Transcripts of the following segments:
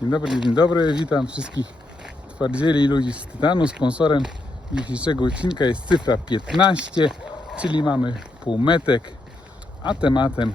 Dzień dobry, dzień dobry. Witam wszystkich twardzieli i ludzi z Tytanu. Sponsorem dzisiejszego odcinka jest cyfra 15, czyli mamy półmetek, a tematem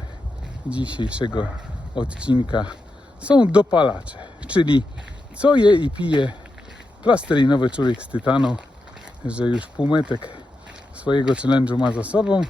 dzisiejszego odcinka są dopalacze, czyli co je i pije plastelinowy człowiek z Tytanu, że już półmetek swojego challenge'u ma za sobą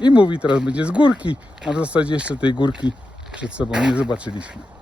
i mówi teraz będzie z górki, a w zasadzie jeszcze tej górki przed sobą nie zobaczyliśmy.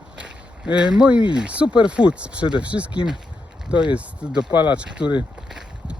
E, Moi Superfoods przede wszystkim to jest dopalacz, który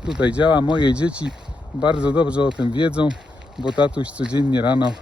tutaj działa. Moje dzieci bardzo dobrze o tym wiedzą, bo tatuś codziennie rano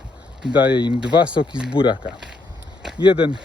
daje im dwa soki z buraka. Jeden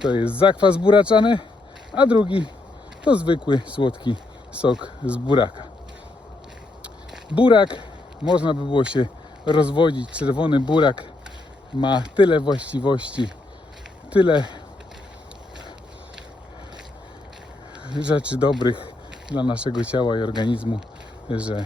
to jest zakwas buraczany, a drugi to zwykły słodki sok z buraka. Burak, można by było się rozwodzić. Czerwony burak ma tyle właściwości, tyle rzeczy dobrych dla naszego ciała i organizmu, że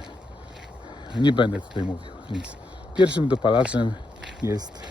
nie będę tutaj mówił. Więc pierwszym dopalaczem jest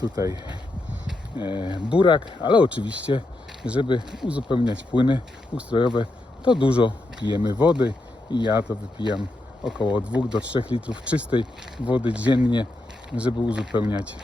tutaj e, burak, ale oczywiście, żeby uzupełniać płyny ustrojowe, to dużo pijemy wody i ja to wypijam około 2 do 3 litrów czystej wody dziennie, żeby uzupełniać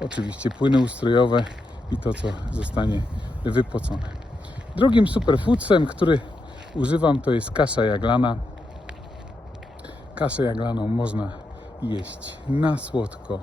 oczywiście płyny ustrojowe i to, co zostanie wypocone. Drugim superfoodsem, który używam, to jest kasza jaglana. Kaszę jaglaną można jeść na słodko,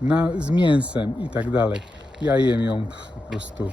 na, z mięsem i tak dalej. Ja jem ją po prostu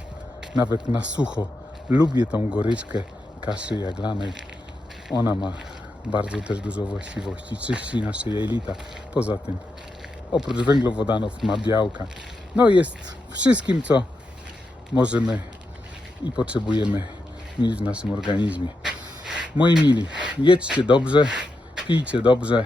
nawet na sucho. Lubię tą goryczkę kaszy jaglanej. Ona ma bardzo też dużo właściwości. Czyści nasze jelita. Poza tym, oprócz węglowodanów, ma białka. No jest wszystkim, co możemy i potrzebujemy mieć w naszym organizmie. Moi mili, jedźcie dobrze, pijcie dobrze,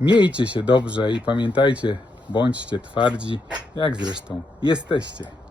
miejcie się dobrze i pamiętajcie, bądźcie twardzi, jak zresztą jesteście.